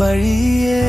வழியே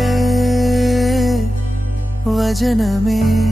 வஜனமே.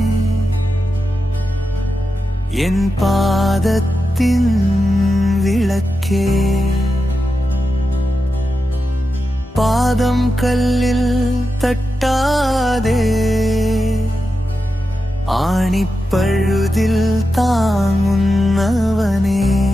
என் பாதத்தின் விளக்கே. பாதம் கல்லில் தட்டாதே. ஆணிப்பழுதில் தாங்குன்னவனே.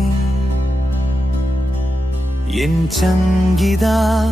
என் சங்கிதா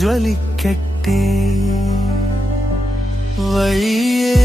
ஜுவலிக்க ജ്വലിക്കട്ടെ വഴിയേ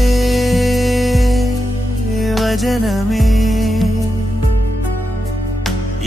വചനമേ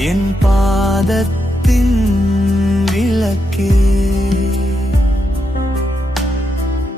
എൻ പാദത്തിൻ വിളക്കേ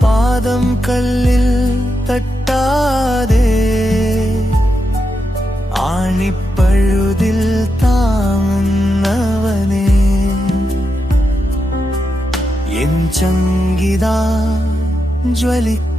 പാദം കല്ലിൽ തട്ടാതെ Halik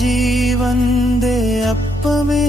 ജീവന്റെ അപ്പമേ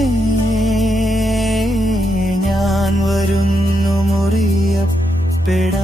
ഞാൻ വരുന്നു മുറിയപ്പെടാ.